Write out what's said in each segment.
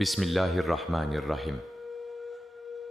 Bismillahirrahmanirrahim.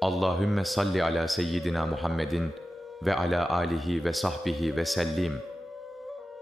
Allahümme salli ala seyyidina Muhammedin ve ala alihi ve sahbihi ve sellim.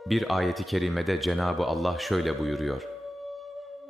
Bir ayeti kerimede Cenabı Allah şöyle buyuruyor.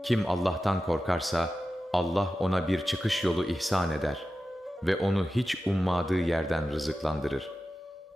Kim Allah'tan korkarsa Allah ona bir çıkış yolu ihsan eder ve onu hiç ummadığı yerden rızıklandırır.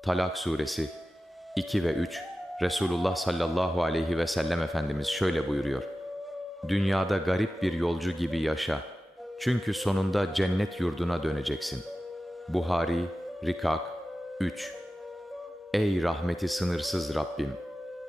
Talak suresi 2 ve 3 Resulullah sallallahu aleyhi ve sellem Efendimiz şöyle buyuruyor. Dünyada garip bir yolcu gibi yaşa. Çünkü sonunda cennet yurduna döneceksin. Buhari, Rikak 3 Ey rahmeti sınırsız Rabbim!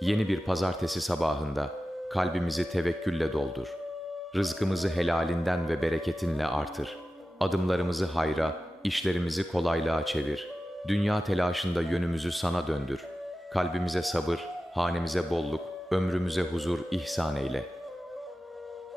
Yeni bir pazartesi sabahında kalbimizi tevekkülle doldur. Rızkımızı helalinden ve bereketinle artır. Adımlarımızı hayra, işlerimizi kolaylığa çevir. Dünya telaşında yönümüzü sana döndür. Kalbimize sabır, hanemize bolluk, ömrümüze huzur ihsan eyle.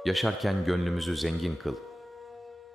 Yaşarken gönlümüzü zengin kıl.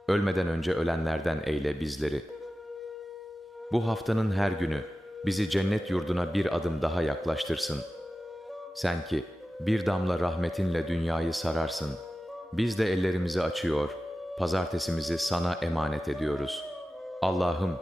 Ölmeden önce ölenlerden eyle bizleri. Bu haftanın her günü bizi cennet yurduna bir adım daha yaklaştırsın. Sen ki bir damla rahmetinle dünyayı sararsın. Biz de ellerimizi açıyor, pazartesimizi sana emanet ediyoruz. Allah'ım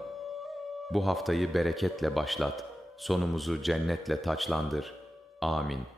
bu haftayı bereketle başlat, sonumuzu cennetle taçlandır. Amin.